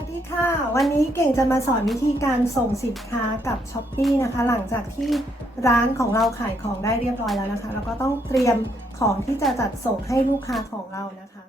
วัสดีค่ะ วันนี้เก่งจะมาสอนวิธีการส่งสินค้ากับ s h อ p e e นะคะ หลังจากที่ร้านของเราขายของได้เรียบร้อยแล้วนะคะแล้วก็ต้องเตรียมของที่จะจัดส่งให้ลูกค้าของเรานะคะ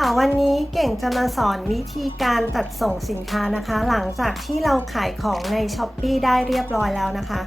อ่าวันนี้เก่งจะมาสอนวิธีการจัดส่งสินค้านะคะ หลังจากที่เราขายของใน s h อ p e e ได้เรียบร้อยแล้วนะคะ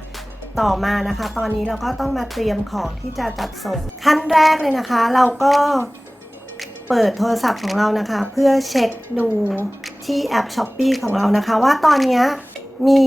ต่อมานะคะ ตอนนี้เราก็ต้องมาเตรียมของที่จะจัดส่ง ขั้นแรกเลยนะคะ เราก็เปิดโทรศัพท์ของเรานะคะ เพื่อเช็คดูที่แอป s h อ p e e ของเรานะคะ ว่าตอนนี้มี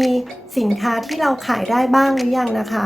สินค้าที่เราขายได้บ้างหรือยังนะคะ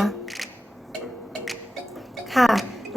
ค่ะ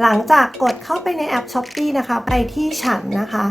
หลังจากกดเข้าไปในแอป s h อ p e e นะคะ ไปที่ฉันนะคะ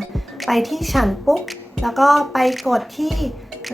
ไปที่ฉันปุ๊บ แล้วก็ไปกดที่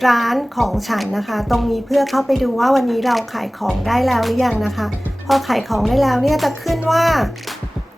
ร้านของฉันนะคะ ตรงนี้เพื่อเข้าไปดูว่าวันนี้เราขายของได้แล้วหรือยังนะคะ พอขายของได้แล้วเนี่ยจะขึ้นว่า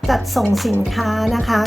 จัดส่งสินค้านะคะ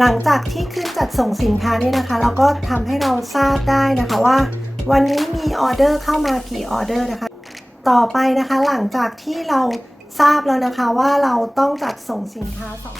หลังจากที่ขึ้นจัดส่งสินค้าเนี่ยนะคะ เราก็ทำให้เราทราบได้นะคะว่า วันนี้มีออเดอร์เข้ามากี่ออเดอร์นะคะ ต่อไปนะคะหลังจากที่เราทราบแล้วนะคะว่าเราต้องจัดส่งสินค้าสอง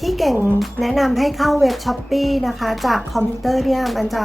ที่เก่งแนะนำให้เข้าเว็บช้อปปีนะคะ จากคอมพิวเตอร์เนี่ยมันจะ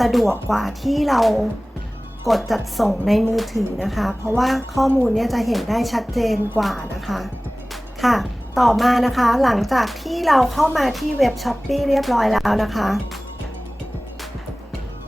สะดวกกว่าที่เรากดจัดส่งในมือถือนะคะ เพราะว่าข้อมูลเนี่ยจะเห็นได้ชัดเจนกว่านะคะค่ะ ต่อมานะคะหลังจากที่เราเข้ามาที่เว็บช้อปปีเรียบร้อยแล้วนะคะ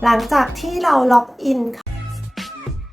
หลังจากที่เราล็อกอิน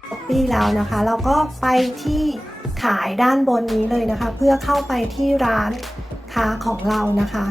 ช้อปปี้แล้วนะคะ เราก็ไปที่ขายด้านบนนี้เลยนะคะ เพื่อเข้าไปที่ร้าน ค้าของเรานะคะ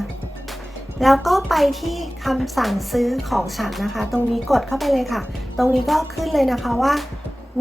แล้วก็ไปที่คำสั่งซื้อของฉันนะคะ ตรงนี้กดเข้าไปเลยค่ะ ตรงนี้ก็ขึ้นเลยนะคะว่า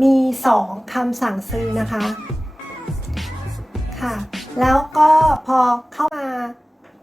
มี 2คำสั่งซื้อนะคะค่ะ แล้วก็พอเข้ามา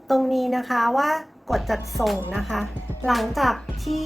ตรงนี้นะคะว่ากดจัดส่งนะคะ หลังจากที่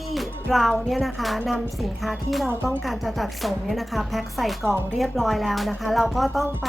เราเนี่ยนะคะนำสินค้าที่เราต้องการจะจัดส่งเนี่ยนะคะ แพ็คใส่กล่องเรียบร้อยแล้วนะคะ เราก็ต้องไป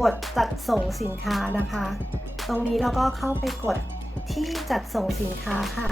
กดจัดส่งสินค้านะคะ ตรงนี้เราก็เข้าไปกดที่จัดส่งสินค้าค่ะ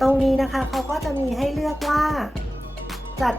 ตรงนี้นะคะเขาก็จะมีให้เลือกว่าจัด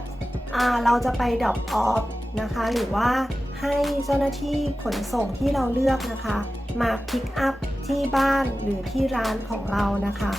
เราจะไปดรอปออฟนะคะ หรือว่าให้เจ้าหน้าที่ขนส่งที่เราเลือกนะคะ มาพิกอัพที่บ้านหรือที่ร้านของเรานะคะ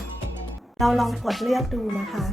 เราลองกดเลือกดูนะคะ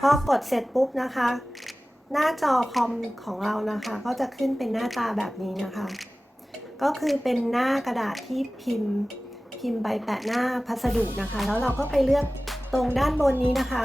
พอกดเสร็จปุ๊บนะคะ หน้าจอคอมของเรานะคะ ก็จะขึ้นเป็นหน้าตาแบบนี้นะคะ ก็คือเป็นหน้ากระดาษที่พิมพ์ พิมพ์ใบแปะหน้าพัสดุนะคะ แล้วเราก็ไปเลือกตรงด้านบนนี้นะคะ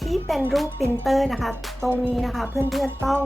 ที่เป็นรูปปรินเตอร์นะคะ ตรงนี้นะคะเพื่อนๆต้อง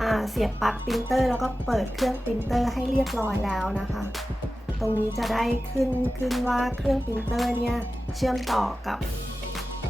อเสียบปลั๊กปรินเตอร์ แล้วก็เปิดเครื่องปรินเตอร์ให้เรียบร้อยแล้วนะคะ ตรงนี้จะได้ขึ้นขึ้นว่าเครื่องปรินเตอร์เนี่ยเชื่อมต่อกับ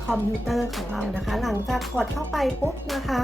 คอมพิวเตอร์ของเรานะคะ หลังจากกดเข้าไปปุ๊บนะคะ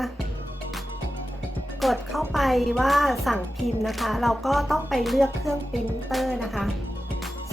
กดเข้าไปว่าสั่งพิมพ์นะคะ เราก็ต้องไปเลือกเครื่องปรินเตอร์นะคะ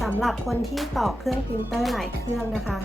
สำหรับคนที่ต่อเครื่องปรินเตอร์หลายเครื่องนะคะ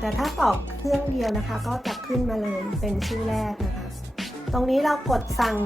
แต่ถ้าต่อเครื่องเดียวนะคะ ก็จะขึ้นมาเลยเป็นชื่อแรกนะคะ ตรงนี้เรากดสั่ง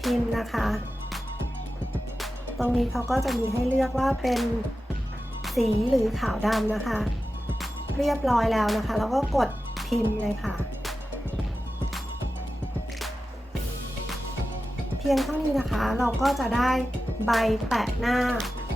พิมพ์นะคะ ตรงนี้เขาก็จะมีให้เลือกว่าเป็นสีหรือขาวดำนะคะ เรียบร้อยแล้วนะคะ แล้วก็กดพิมพ์เลยค่ะ พียงเท่านี้นะคะ เราก็จะได้ใบแปะหน้า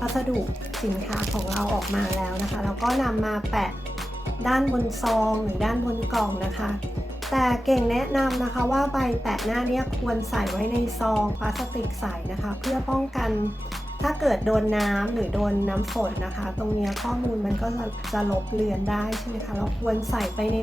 พัสดุสินค้าของเราออกมาแล้วนะคะ แล้วก็นำมาแปะด้านบนซองหรือด้านบนกล่องนะคะ แต่เก่งแนะนำนะคะว่าใบแปะหน้าเนี่ยควรใส่ไว้ในซองพลาสติกใสนะคะ เพื่อป้องกันถ้าเกิดโดนน้ำหรือโดนน้ำฝนนะคะ ตรงนี้ข้อมูลมันก็จะจะลบเลือนได้ใช่ไหมคะเราควรใส่ไปใน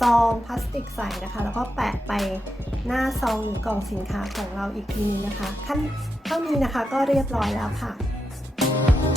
ซองพลาสติกใสนะคะ แล้วก็แปะไป หน้าซองหรือกล่องสินค้าของเราอีกทีนึงนะคะ ขั้นเท่านี้นะคะก็เรียบร้อยแล้วค่ะ